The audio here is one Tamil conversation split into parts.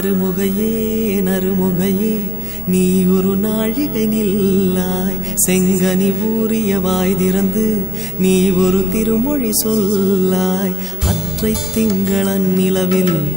நறுமுகையே நறுமுகையே நீ ஒரு நாழிகை நில்லாய். செங்கனி ஊறிய வாய் திறந்து நீ ஒரு திருமொழி சொல்லாய். அற்றை திங்களன் நிலவில்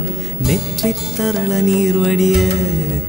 நெற்றித் தரள நீர்வடிய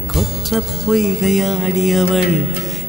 கொற்ற பொய்கையாடியவள்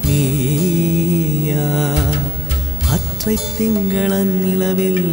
நீயா. அற்றை திங்களன் நிலவில்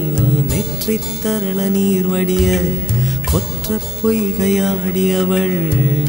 நெற்றித் தரள நீர் வடிய கொற்ற பொய்கையாடியவள்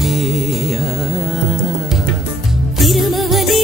நீயா? திருமகனே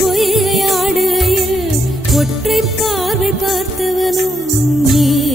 பொய்கையாடுகையில் ஒற்றை பார்வை பார்த்தவனும் நீ.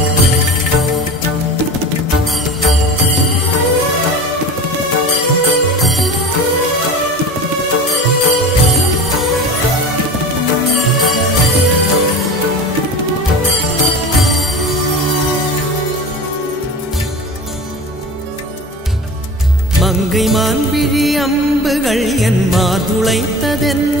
மங்கை மான்விழி அம்புகள் என் மார்துளைத்ததென்ன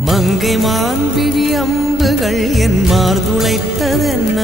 மங்கை மான்விழி அம்புகள் என் மார்துளைத்ததென்ன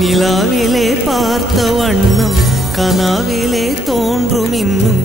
நிலாவிலே பார்த்த வண்ணம் கனாவிலே தோன்றும் இன்னும்.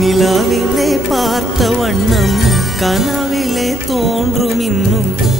நிலாவிலே பார்த்த வண்ணம் கனாவிலே தோன்றும் இன்னும்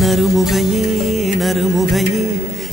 நறுமுகையே நறுமுகையே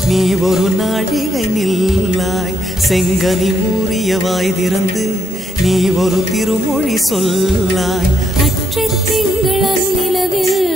நீ ஒரு நாழிகை நில்லாய். செங்கனி ஊறிய வாய் திறந்து நீ ஒரு திருமொழி சொல்லாய். அற்றை திங்கள் அந்நிலவில்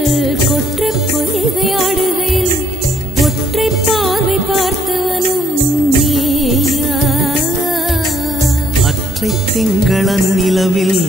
அற்றை திங்களன் நிலவில்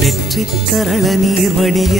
வெற்றி தரள நீர் வடிய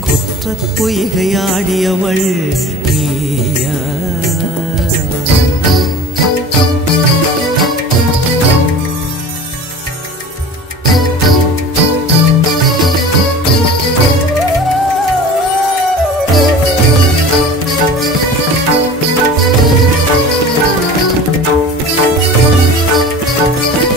குற்ற பொய்கையாடியவள் நீ.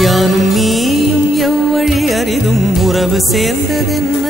யானும் நீயும் எவ்வழி அரிதும் உறவு சேர்ந்ததென்ன?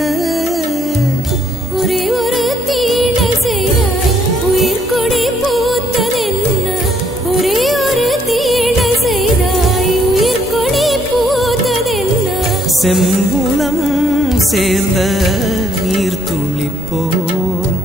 ஒரே ஒரு தீனை செய்தாய் உயிர் கொடி பூத்ததென்ன? ஒரே ஒரு தீனை செய்தாய் உயிர் கொடி பூத்ததென்ன? செம்புலம் சேர்ந்த நீர் துளிப்போம்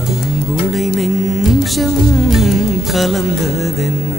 அன்புடை நெஞ்சம் கலந்ததென்ன?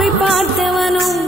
பார்வை பார்த்தவனும்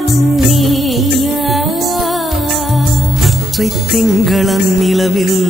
நெற்றை திங்களன் நிலவில்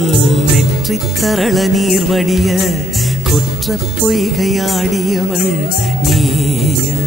நெற்றி தரள நீர் வடிய குற்ற பொய்கையாடியவள் நீயா?